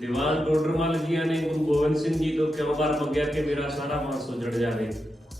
ਦੀਵਾਨ ਟੋਡਰਮਲ ਜੀਆਂ ਨੇ ਗੁਰੂ ਗੋਬਿੰਦ ਸਿੰਘ ਜੀ ਤੋਂ ਕਿਉਂ ਵਾਰ ਮੰਗਿਆ ਕਿ ਮੇਰਾ ਸਾਰਾ ਮਨ ਸੁਜੜ ਜਾਵੇ?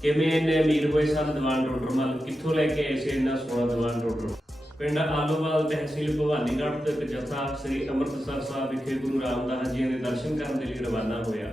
ਕਿਵੇਂ ਇਹਨੇ ਅਮੀਰ ਹੋਏ ਸਨ ਦੀਵਾਨ ਟੋਡਰਮਲ ਕਿੱਥੋਂ ਲੈ ਕੇ ਆਏ ਸੀ ਇੰਨਾ ਸੋਹਣਾ ਦੀਵਾਨ ਟੋਡਰ ਪਿੰਡ ਆਲੋਵਾਲ ਤਹਿਸੀਲ ਭਵਾਨੀਗੜ੍ਹ ਤੋਂ ਇੱਕ ਜਥਾ ਸ੍ਰੀ ਅੰਮ੍ਰਿਤਸਰ ਸਾਹਿਬ ਵਿਖੇ ਗੁਰੂ ਰਾਮਦਾਸ ਜੀ ਦੇ ਦਰਸ਼ਨ ਕਰਨ ਦੇ ਲਈ ਰਵਾਨਾ ਹੋਇਆ।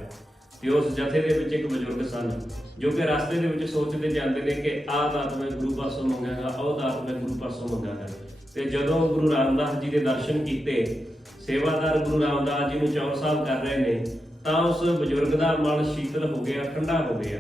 ਤੇ ਉਸ ਜਥੇ ਦੇ ਵਿੱਚ ਇੱਕ ਬਜ਼ੁਰਗ ਸਨ, ਜੋ ਕਿ ਰਸਤੇ ਦੇ ਵਿੱਚ ਸੋਚਦੇ ਜਾਂਦੇ ਨੇ ਕਿ ਆਹ ਦਾਤ ਮੈਂ ਗੁਰੂ ਪਾਸੋਂ ਮੰਗਾਂਗਾ ਉਹ ਦਾਤ ਮੈਂ ਗੁਰੂ ਪਾਸੋਂ ਮੰਗਾਂਗਾ। ਤੇ ਜਦੋਂ ਗੁਰੂ ਰਾਮਦਾਸ ਜੀ ਦੇ ਦਰਸ਼ਨ ਕੀਤੇ, ਸੇਵਾਦਾਰ ਗੁਰੂ ਰਾਮਦਾਸ ਜੀ ਨੂੰ ਚੌਰ ਸਾਹਿਬ ਕਰ ਰਹੇ ਨੇ, ਤਾਂ ਉਸ ਬਜ਼ੁਰਗ ਦਾ ਮਨ ਸ਼ੀਤਲ ਹੋ ਗਿਆ, ਠੰਡਾ ਹੋ ਗਿਆ।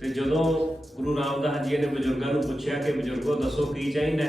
ਤੇ ਜਦੋਂ ਗੁਰੂ ਰਾਮਦਾਸ ਜੀ ਨੇ ਬਜ਼ੁਰਗਾਂ ਨੂੰ ਪੁੱਛਿਆ ਕਿ ਬਜ਼ੁਰਗੋ, ਦੱਸੋ ਕੀ ਚਾਹੀਦਾ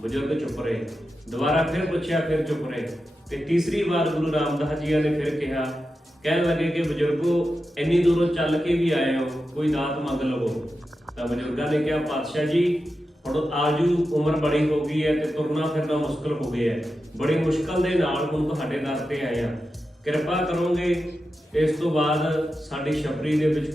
ਬਜ਼ੁਰਗ ਚੁੱਪ ਰਹੇ। ਦੁਬਾਰਾ ਫਿਰ ਪੁੱਛਿਆ, ਫਿਰ ਚੁੱਪ ਰਹੇ। ਤੇ ਤੀਸਰੀ ਵਾਰ ਗੁਰੂ ਰਾਮਦਾਸ ਜੀ ਨੇ ਫਿਰ ਕਿਹਾ ਕਹਿਣ ਲੱਗੇ ਕਿ ਬਜ਼ੁਰਗੋ, ਇੰਨੀ ਦੂਰੋਂ ਚੱਲ ਕੇ ਵੀ ਆਏ ਹੋ, ਕੋਈ ਦਾਤ ਮੰਗ ਲਵੋ। ਤਾਂ ਬਜ਼ੁਰਗਾਂ ਨੇ ਕਿਹਾ, ਪਾਤਸ਼ਾਹ ਜੀ, ਹੁਣ ਆਜੂ, ਉਮਰ ਬੜੀ ਹੋ ਗਈ ਹੈ ਤੇ ਤੁਰਨਾ ਫਿਰਨਾ ਮੁਸ਼ਕਲ ਹੋ ਗਿਆ ਹੈ। ਬੜੀ ਮੁਸ਼ਕਲ ਦੇ ਨਾਲ ਹੁਣ ਤੁਹਾਡੇ ਦਰ ਤੇ ਆਏ ਆ ਕਿਰਪਾ ਕਰੋਗੇ, ਇਸ ਤੋਂ ਬਾਅਦ ਸਾਡੀ ਛਪਰੀ ਦੇ ਵਿੱਚ,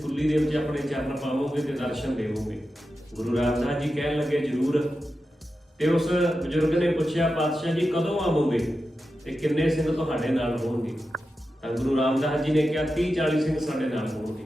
ਕੁੱਲੀ ਦੇ ਵਿੱਚ ਆਪਣੇ ਚਰਨ ਪਾਵੋਗੇ ਤੇ ਦਰਸ਼ਨ ਦੇਵੋਗੇ। ਗੁਰੂ ਰਾਮਦਾਸ ਜੀ ਕਹਿਣ ਲੱਗੇ, ਜਰੂਰ। ਤੇ ਉਸ ਬਜ਼ੁਰਗ ਨੇ ਪੁੱਛਿਆ, ਪਾਤਸ਼ਾਹ ਜੀ, ਕਦੋਂ ਆਵੋਗੇ ਤੇ ਕਿੰਨੇ ਸਿੰਘ ਤੁਹਾਡੇ ਨਾਲ ਹੋਣਗੇ? ਤਾਂ ਗੁਰੂ ਰਾਮਦਾਸ ਜੀ ਨੇ ਕਿਹਾ 30 40 ਸਿੰਘ ਸਾਡੇ ਨਾਲ ਹੋਣਗੇ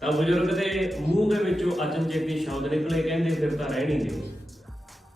ਤਾਂ ਬਜ਼ੁਰਗ ਦੇ ਮੂੰਹ ਦੇ ਵਿੱਚੋਂ ਅਚਨਚੇਤੀ ਸ਼ਬਦ ਨਿਕਲੇ, ਕਹਿੰਦੇ ਫਿਰ ਤਾਂ ਰਹਿ ਨਹੀਂ ਦਿਓ।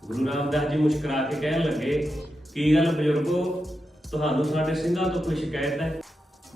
ਗੁਰੂ ਰਾਮਦਾਸ ਜੀ ਮੁਸਕਰਾ ਕੇ ਕਹਿਣ ਲੱਗੇ, ਕੀ ਗੱਲ ਬਜ਼ੁਰਗੋ? ਤੁਹਾਨੂੰ ਸਾਡੇ ਸਿੰਘਾਂ ਤੋਂ ਕੋਈ ਸ਼ਿਕਾਇਤ ਹੈ?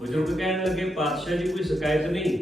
ਬਜ਼ੁਰਗ ਕਹਿਣ ਲੱਗੇ, ਪਾਤਸ਼ਾਹ ਜੀ, ਕੋਈ ਸ਼ਿਕਾਇਤ ਨਹੀਂ।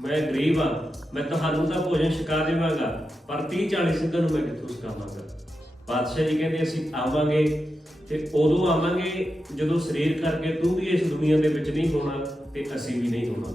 ਮੈਂ ਗਰੀਬ ਆ ਮੈਂ ਤੁਹਾਨੂੰ ਤਾਂ ਭੋਜਨ ਛਕਾ ਦੇਵਾਂਗਾ, ਪਰ 30 40 ਸਿੰਘਾਂ ਨੂੰ ਮੈਂ ਕਿੱਥੋਂ ਛਕਾਵਾਂਗਾ? ਪਾਤਸ਼ਾਹ ਜੀ ਕਹਿੰਦੇ ਅਸੀਂ ਆਵਾਂਗੇ ਤੇ ਉਦੋਂ ਆਵਾਂਗੇ ਜਦੋਂ ਸਰੀਰ ਕਰਕੇ ਤੂੰ ਵੀ ਇਸ ਦੁਨੀਆ ਦੇ ਵਿੱਚ ਨਹੀਂ ਹੋਣਾ ਤੇ ਅਸੀਂ ਵੀ ਨਹੀਂ ਹੋਣਾ।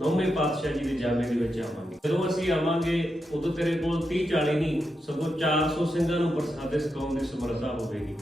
ਨੌਵੇਂ ਪਾਤਸ਼ਾਹ ਜੀ ਦੇ ਜਾਮੇ ਦੇ ਵਿੱਚ ਆਵਾਂਗੇ। ਜਦੋਂ ਅਸੀਂ ਆਵਾਂਗੇ, ਉਦੋਂ ਤੇਰੇ ਕੋਲ 30 40 ਨਹੀਂ, ਸਗੋਂ 400 ਸਿੰਘਾਂ ਨੂੰ ਪ੍ਰਸਾਦੇ ਸਿਖਾਉਣ ਦੀ ਸਮਰੱਥਾ ਹੋਵੇਗੀ।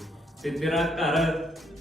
ਤੇ ਤੇਰਾ ਘਰ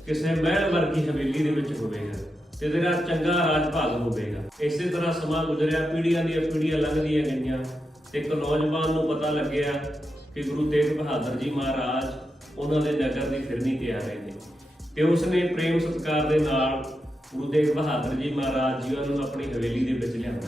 ਕਿਸੇ ਮਹਿਲ ਵਰਗੀ ਹਵੇਲੀ ਦੇ ਵਿੱਚ ਹੋਵੇਗਾ ਤੇ ਤੇਰਾ ਚੰਗਾ ਰਾਜ ਭਾਗ ਹੋਵੇਗਾ। ਇਸੇ ਤਰ੍ਹਾਂ ਸਮਾਂ ਗੁਜ਼ਰਿਆ, ਪੀੜ੍ਹੀਆਂ ਦੀਆਂ ਪੀੜ੍ਹੀਆਂ ਲੰਘਦੀਆਂ ਗਈਆਂ ਤੇ ਇੱਕ ਨੌਜਵਾਨ ਨੂੰ ਪਤਾ ਲੱਗਿਆ ਕਿ ਗੁਰੂ ਤੇਗ ਬਹਾਦਰ ਜੀ ਮਹਾਰਾਜ ਉਹਨਾਂ ਦੇ ਨਗਰ ਦੀ ਫਿਰਨੀ ਤੇ ਆ ਰਹੇ ਨੇ। ਤੇ ਉਸਨੇ ਪ੍ਰੇਮ ਸਤਿਕਾਰ ਦੇ ਨਾਲ ਗੁਰੂ ਤੇਗ ਬਹਾਦਰ ਜੀ ਮਹਾਰਾਜ ਜੀ ਉਹਨਾਂ ਨੂੰ ਆਪਣੀ ਹਵੇਲੀ ਦੇ ਵਿੱਚ ਲਿਆਂਦਾ।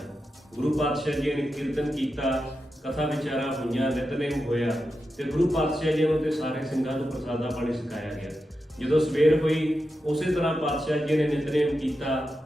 ਗੁਰੂ ਪਾਤਸ਼ਾਹ ਜੀ ਨੇ ਕੀਰਤਨ ਕੀਤਾ, ਕਥਾ ਵਿਚਾਰਾ ਹੋਈਆਂ, ਨਿਤਨੇਮ ਹੋਇਆ ਤੇ ਗੁਰੂ ਪਾਤਸ਼ਾਹ ਜੀ ਨੂੰ ਤੇ ਸਾਰੇ ਸਿੰਘਾਂ ਨੂੰ ਪ੍ਰਸਾਦਾ ਪਾਣੀ ਸਿਖਾਇਆ ਗਿਆ। ਜਦੋਂ ਸਵੇਰ ਹੋਈ, ਉਸੇ ਤਰ੍ਹਾਂ ਪਾਤਸ਼ਾਹ ਜੀ ਨੇ ਨਿਤਨੇਮ ਕੀਤਾ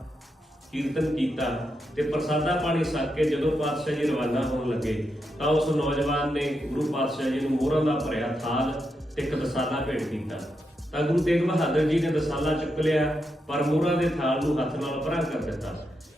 ਕੀਰਤਨ ਕੀਤਾ ਤੇ ਪ੍ਰਸਾਦਾ ਪਾਣੀ ਛਕ ਕੇ ਜਦੋਂ ਪਾਤਸ਼ਾਹ ਜੀ ਰਵਾਨਾ ਹੋਣ ਲੱਗੇ ਤਾਂ ਉਸ ਨੌਜਵਾਨ ਨੇ ਗੁਰੂ ਪਾਤਸ਼ਾਹ ਜੀ ਨੂੰ ਮੋਹਰਾਂ ਦਾ ਭਰਿਆ ਥਾਲ ਤੇ ਇੱਕ ਦਸਾਲਾ ਭੇਟ ਕੀਤਾ। ਤਾਂ ਗੁਰੂ ਤੇਗ ਬਹਾਦਰ ਜੀ ਨੇ ਦਸਾਲਾ ਚੁੱਕ ਲਿਆ, ਪਰ ਮੋਹਰਾਂ ਦੇ ਥਾਲ ਨੂੰ ਹੱਥ ਨਾਲ ਭਰਾ ਕਰ ਦਿੱਤਾ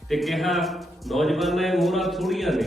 ਤੇ ਕਿਹਾ, ਨੌਜਵਾਨਾਂ, ਇਹ ਮੋਹਰਾਂ ਥੋੜੀਆਂ ਨੇ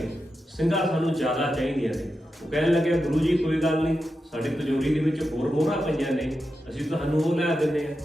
ਸਿੰਘਾਂ ਸਾਨੂੰ ਜ਼ਿਆਦਾ ਚਾਹੀਦੀਆਂ ਨੇ। ਉਹ ਕਹਿਣ ਲੱਗਿਆ, ਗੁਰੂ ਜੀ, ਕੋਈ ਗੱਲ ਨਹੀਂ, ਸਾਡੀ ਤਜੋਰੀ ਦੇ ਵਿੱਚ ਹੋਰ ਮੋਹਰਾਂ ਪਈਆਂ ਨੇ, ਅਸੀਂ ਤੁਹਾਨੂੰ ਉਹ ਲੈ ਦਿੰਦੇ ਆ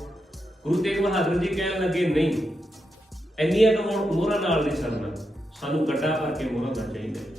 ਗੁਰੂ ਤੇਗ ਬਹਾਦਰ ਜੀ ਕਹਿਣ ਲੱਗੇ, ਨਹੀਂ ਇੰਨੀਆਂ ਕੁ ਮੋਹਰ- ਮੋਹਰਾਂ ਨਾਲ ਨਹੀਂ ਸਰਨਾ ਸਾਨੂੰ ਗੱਡਾ ਭਰ ਕੇ ਮੋਹਰਾਂ ਦਾ ਚਾਹੀਦਾ। ਹੈ।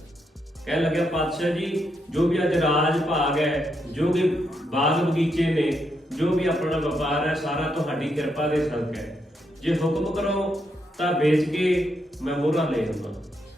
ਕਹਿਣ ਲੱਗਿਆ, ਪਾਤਸ਼ਾਹ ਜੀ, ਜੋ ਵੀ ਅੱਜ ਰਾਜ ਭਾਗ ਹੈ, ਜੋ ਵੀ ਬਾਗ ਬਗੀਚੇ ਨੇ, ਜੋ ਵੀ ਆਪਣਾ ਵਪਾਰ ਹੈ, ਸਾਰਾ ਤੁਹਾਡੀ ਕਿਰਪਾ ਦੇ ਸਦਕਾ ਹੈ। ਜੇ ਹੁਕਮ ਕਰੋ ਤਾਂ ਵੇਚ ਕੇ ਮੈਂ ਮੋਹਰਾਂ ਲੈ ਲਵਾਂ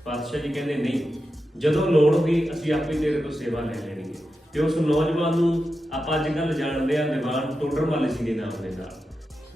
ਪਾਤਸ਼ਾਹ ਜੀ ਕਹਿੰਦੇ, ਨਹੀਂ, ਜਦੋਂ ਲੋੜ ਹੋਈ, ਅਸੀਂ ਆਪੇ ਤੇਰੇ ਤੋਂ ਸੇਵਾ ਲੈ ਲੈਣੀ ਹੈ। ਤੇ ਉਸ ਨੌਜਵਾਨ ਨੂੰ ਆਪਾਂ ਅੱਜ ਕੱਲ੍ਹ ਜਾਣਦੇ ਹਾਂ, ਦੀਵਾਨ ਟੋਡਰਮੱਲ ਜੀ ਦੇ ਨਾਮ ਦੇ ਨਾਲ।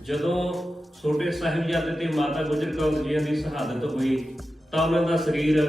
ਜਦੋਂ ਛੋਟੇ ਸਾਹਿਬਜ਼ਾਦੇ ਤੇ ਮਾਤਾ ਗੁਜਰ ਕੌਰ ਜੀ ਦੀ ਸ਼ਹਾਦਤ ਹੋਈ, ਤਾਂ ਉਹਨਾਂ ਦਾ ਸਰੀਰ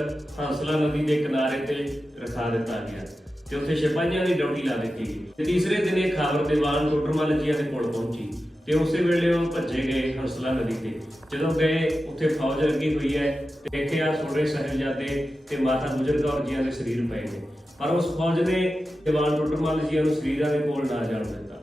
ਹੰਸਲਾ ਨਦੀ ਦੇ ਕਿਨਾਰੇ ਤੇ ਰਖਾ ਦਿੱਤਾ ਗਿਆ ਤੇ ਉੱਥੇ ਸਿਪਾਹੀਆਂ ਦੀ ਡਿਊਟੀ ਲਾ ਦਿੱਤੀ ਗਈ। ਤੇ ਤੀਸਰੇ ਦਿਨ ਇਹ ਖਬਰ ਦੀਵਾਨ ਟੋਡਰਮੱਲ ਜੀ ਦੇ ਕੋਲ ਪਹੁੰਚੀ ਤੇ ਉਸੇ ਵੇਲੇ ਉਹ ਭੱਜੇ ਗਏ ਹੰਸਲਾ ਨਦੀ ਤੇ। ਜਦੋਂ ਗਏ, ਉੱਥੇ ਫੌਜ ਲੱਗੀ ਹੋਈ ਹੈ ਤੇ ਦੇਖਿਆ ਛੋਟੇ ਸਾਹਿਬਜ਼ਾਦੇ ਤੇ ਮਾਤਾ ਗੁਜਰ ਕੌਰ ਜੀ ਦੇ ਸਰੀਰ ਪਏ ਨੇ। ਪਰ ਉਸ ਫੌਜ ਨੇ ਦੀਵਾਨ ਟੋਡਰਮੱਲ ਜੀ ਨੂੰ ਸਰੀਰਾਂ ਦੇ ਕੋਲ ਨਾ ਜਾਣ ਦਿੱਤਾ।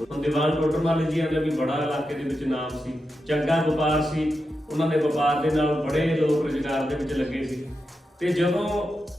ਹੁਣ ਦੀਵਾਨ ਟੋਡਰਮੱਲ ਜੀ ਦਾ ਵੀ ਬੜਾ ਇਲਾਕੇ ਦੇ ਵਿੱਚ ਨਾਮ ਸੀ, ਚੰਗਾ ਵਪਾਰ ਸੀ, ਉਹਨਾਂ ਦੇ ਵਪਾਰ ਦੇ ਨਾਲ ਬੜੇ ਲੋਕ ਰੁਜ਼ਗਾਰ ਦੇ ਵਿੱਚ ਲੱਗੇ ਸੀ। ਤੇ ਜਦੋਂ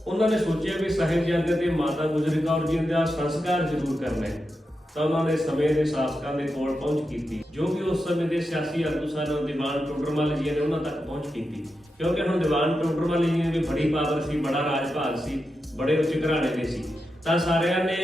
ਉਹਨਾਂ ਨੇ ਸੋਚਿਆ ਵੀ ਸਾਹਿਬਜ਼ਾਦੇ ਤੇ ਮਾਤਾ ਗੁਜਰੀ ਕੌਰ ਜੀ ਦਾ ਸੰਸਕਾਰ ਜ਼ਰੂਰ ਕਰਨਾ ਹੈ, ਤਾਂ ਉਹਨਾਂ ਨੇ ਸਮੇਂ ਦੇ ਸ਼ਾਸਕਾਂ ਦੇ ਕੋਲ ਪਹੁੰਚ ਕੀਤੀ, ਜੋ ਕਿ ਉਸ ਸਮੇਂ ਦੇ ਸਿਆਸੀ ਆਗੂ ਸਨ ਦੀਵਾਨ ਟੋਡਰਮੱਲ ਜੀ ਨੇ ਉਹਨਾਂ ਤੱਕ ਪਹੁੰਚ ਕੀਤੀ। ਕਿਉਂਕਿ ਹੁਣ ਦੀਵਾਨ ਟੋਡਰਮੱਲ ਜੀ ਨੇ ਵੀ ਬੜੀ ਪਾਵਰ ਸੀ, ਬੜਾ ਰਾਜ ਭਾਗ ਸੀ, ਬੜੇ ਉੱਚ ਘਰਾਣੇ ਦੇ ਸੀ। ਤਾਂ ਸਾਰਿਆਂ ਨੇ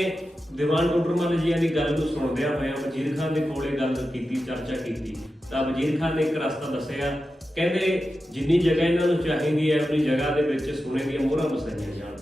ਦੀਵਾਨ ਟੋਡਰਮੱਲ ਜੀਆਂ ਦੀ ਗੱਲ ਨੂੰ ਸੁਣਦਿਆਂ ਹੋਇਆਂ ਵਜ਼ੀਰ ਖਾਨ ਦੇ ਕੋਲੇ ਗੱਲ ਕੀਤੀ, ਚਰਚਾ ਕੀਤੀ। ਤਾਂ ਵਜ਼ੀਰ ਖਾਨ ਨੇ ਇੱਕ ਰਸਤਾ ਦੱਸਿਆ, ਕਹਿੰਦੇ ਜਿੰਨੀ ਜਗ੍ਹਾ ਇਹਨਾਂ ਨੂੰ ਚਾਹੀਦੀ ਹੈ, ਆਪਣੀ ਜਗ੍ਹਾ ਦੇ ਵਿੱਚ ਸੋਨੇ ਦੀਆਂ ਮੋਹਰਾਂ ਵਸਾਈਆਂ ਜਾਣ।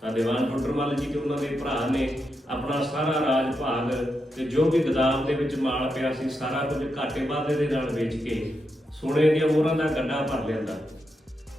ਤਾਂ ਦੀਵਾਨ ਟੋਡਰਮੱਲ ਜੀ ਤੇ ਉਹਨਾਂ ਦੇ ਭਰਾ ਨੇ ਆਪਣਾ ਸਾਰਾ ਰਾਜ ਭਾਗ ਤੇ ਜੋ ਵੀ ਗਦਾਮ ਦੇ ਵਿੱਚ ਮਾਲ ਪਿਆ ਸੀ, ਸਾਰਾ ਕੁਝ ਘਾਟੇ ਵਾਧੇ ਦੇ ਨਾਲ ਵੇਚ ਕੇ ਸੋਨੇ ਦੀਆਂ ਮੋਹਰਾਂ ਦਾ ਗੱਡਾ ਭਰ ਲਿਆਂਦਾ।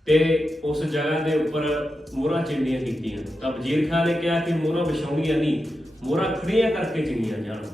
ਤੇ ਉਸ ਜਗ੍ਹਾ ਦੇ ਉੱਪਰ ਮੋਹਰਾਂ ਚਿੰਨੀਆਂ ਕੀਤੀਆਂ। ਤਾਂ ਵਜ਼ੀਰ ਖਾਨ ਨੇ ਕਿਹਾ ਕਿ ਮੋਹਰਾਂ ਵਿਛਾਉਣੀਆਂ ਨਹੀਂ, ਮੋਹਰਾਂ ਖੜੀਆਂ ਕਰਕੇ ਚਿੰਨੀਆਂ ਜਾਣ।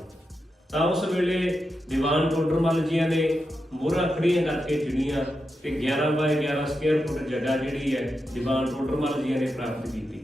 ਤਾਂ ਉਸ ਵੇਲੇ ਦੀਵਾਨ ਟੋਡਰਮਲ ਜੀਆਂ ਨੇ ਮੋਹਰਾਂ ਖੜੀਆਂ ਕਰਕੇ ਚੁਣੀਆਂ ਤੇ 11 ਬਾਏ 11 ਸਕੁਅਰ ਫੁੱਟ ਜਗ੍ਹਾ ਜਿਹੜੀ ਹੈ, ਦੀਵਾਨ ਟੋਡਰਮਲ ਜੀਆਂ ਨੇ ਪ੍ਰਾਪਤ ਕੀਤੀ।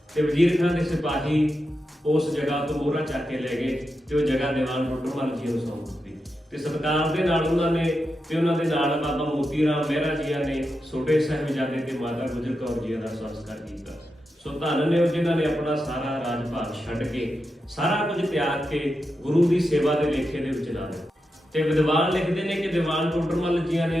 ਤੇ ਵਜ਼ੀਰ ਖਾਨ ਦੇ ਸਿਪਾਹੀ ਉਸ ਜਗ੍ਹਾ ਤੋਂ ਮੋਹਰਾਂ ਚੱਕ ਕੇ ਲੈ ਗਏ ਤੇ ਉਹ ਜਗ੍ਹਾ ਦੀਵਾਨ ਟੋਡਰਮਲ ਜੀ ਨੂੰ ਸੌਂਪ ਦਿੱਤੀ। ਤੇ ਸਰਕਾਰ ਦੇ ਨਾਲ ਉਹਨਾਂ ਨੇ ਤੇ ਉਹਨਾਂ ਦੇ ਨਾਲ ਬਾਬਾ ਮੋਤੀ ਰਾਮ ਮਹਿਰਾ ਜੀਆਂ ਨੇ ਛੋਟੇ ਸਾਹਿਬਜ਼ਾਦੇ ਤੇ ਮਾਤਾ ਗੁਜਰ ਕੌਰ ਜੀ ਦਾ ਸੰਸਕਾਰ ਕੀਤਾ। ਸੋ ਧੰਨ ਨੇ ਜਿਨ੍ਹਾਂ ਨੇ ਆਪਣਾ ਸਾਰਾ ਰਾਜ ਛੱਡ ਕੇ ਸਾਰਾ ਕੁਝ ਤਿਆਗ ਕੇ ਗੁਰੂ ਦੀ ਸੇਵਾ ਦੇ ਲੇਖੇ ਦੇ ਵਿੱਚ ਲਾ ਦਿੱਤਾ। ਤੇ ਵਿਦਵਾਨ ਲਿਖਦੇ ਨੇ ਕਿ ਦੀਵਾਨ ਟੋਡਰਮਲ ਜੀਆਂ ਨੇ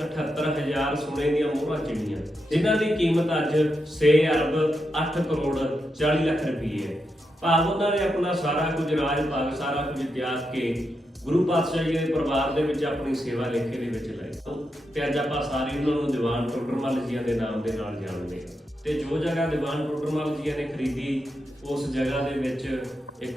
78000 ਸੋਨੇ ਦੀਆਂ ਮੋਹਰਾਂ ਚਿਣੀਆਂ, ਜਿਨ੍ਹਾਂ ਦੀ ਕੀਮਤ ਅੱਜ 6 ਅਰਬ 8 ਕਰੋੜ 40 ਲੱਖ ਰੁਪਏ ਹੈ। ਭਾਵ ਉਹਨਾਂ ਨੇ ਆਪਣਾ ਸਾਰਾ ਕੁਝ ਰਾਜ ਭਾਗ, ਸਾਰਾ ਕੁਝ ਤਿਆਗ ਕੇ ਗੁਰੂ ਪਾਤਸ਼ਾਹ ਜੀ ਦੇ ਪਰਿਵਾਰ ਦੇ ਵਿੱਚ ਆਪਣੀ ਸੇਵਾ ਲੇਖੇ ਦੇ ਵਿੱਚ ਲਾਈ। ਤੇ ਅੱਜ ਆਪਾਂ ਸਾਰੇ ਉਹਨਾਂ ਨੂੰ ਦੀਵਾਨ ਟੋਡਰਮਲ ਜੀਆਂ ਦੇ ਨਾਮ ਦੇ ਨਾਲ ਜਾਣਦੇ ਹਾਂ। ਤੇ ਜੋ ਜਗ੍ਹਾ ਦੀਵਾਨ ਟੋਡਰਮਲ ਜੀਆਂ ਨੇ ਖਰੀਦੀ, ਉਸ ਜਗ੍ਹਾ ਦੇ ਵਿੱਚ ਇੱਕ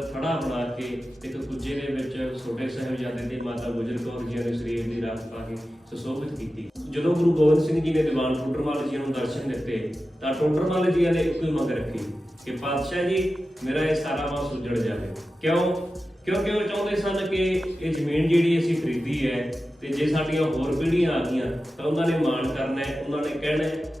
ਥੜਾ ਬਣਾ ਕੇ, ਇੱਕ ਕੁੱਜੇ ਦੇ ਵਿੱਚ ਛੋਟੇ ਸਾਹਿਬਜ਼ਾਦੇ ਦੀ ਮਾਤਾ ਗੁਜਰ ਕੌਰ ਜੀ ਦੇ ਸਰੀਰ ਦੀ ਰਾਖ ਪਾ ਕੇ ਸੁਸ਼ੋਭਿਤ ਕੀਤੀ। ਜਦੋਂ ਗੁਰੂ ਗੋਬਿੰਦ ਸਿੰਘ ਜੀ ਨੇ ਦੀਵਾਨ ਟੋਡਰਮਲ ਜੀ ਨੂੰ ਦਰਸ਼ਨ ਦਿੱਤੇ, ਤਾਂ ਟੋਡਰਮਲ ਜੀ ਨੇ ਇੱਕੋ ਹੀ ਮੰਗ ਰੱਖੀ ਕਿ, ਪਾਤਸ਼ਾਹ ਜੀ, ਮੇਰਾ ਇਹ ਸਾਰਾ ਵਾਂ ਸੁਜੜ ਜਾਵੇ। ਕਿਉਂ? ਕਿਉਂਕਿ ਉਹ ਚਾਹੁੰਦੇ ਸਨ ਕਿ ਇਹ ਜ਼ਮੀਨ ਜਿਹੜੀ ਅਸੀਂ ਖਰੀਦੀ ਹੈ ਤੇ ਜੇ ਸਾਡੀਆਂ ਹੋਰ ਪੀੜ੍ਹੀਆਂ ਆ ਗਈਆਂ ਤਾਂ ਉਹਨਾਂ ਨੇ ਮਾਣ ਕਰਨਾ ਹੈ, ਉਹਨਾਂ ਨੇ ਕਹਿਣਾ ਹੈ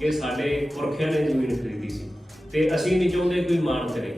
ਕਿ ਸਾਡੇ ਪੁਰਖਿਆਂ ਨੇ ਜ਼ਮੀਨ ਖਰੀਦੀ ਸੀ। ਤੇ ਅਸੀਂ ਨਹੀਂ ਚਾਹੁੰਦੇ ਕੋਈ ਮਾਣ ਕਰੇ।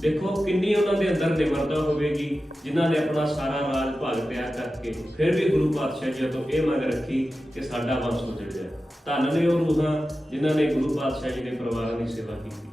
ਦੇਖੋ ਕਿੰਨੀ ਉਹਨਾਂ ਦੇ ਅੰਦਰ ਨਿਮਰਤਾ ਹੋਵੇਗੀ, ਜਿਨ੍ਹਾਂ ਨੇ ਆਪਣਾ ਸਾਰਾ ਰਾਜ ਭਾਗ ਤਿਆਗ ਕਰਕੇ ਫਿਰ ਵੀ ਗੁਰੂ ਪਾਤਸ਼ਾਹ ਜੀ ਤੋਂ ਇਹ ਮੰਗ ਰੱਖੀ ਕਿ ਸਾਡਾ ਵੰਸ਼ ਉਜੜ ਜਾਏ। ਧੰਨ ਨੇ ਉਹ ਰੂਹਾਂ ਜਿਨ੍ਹਾਂ ਨੇ ਗੁਰੂ ਪਾਤਸ਼ਾਹ ਜੀ ਦੇ ਪਰਿਵਾਰਾਂ ਦੀ ਸੇਵਾ ਕੀਤੀ।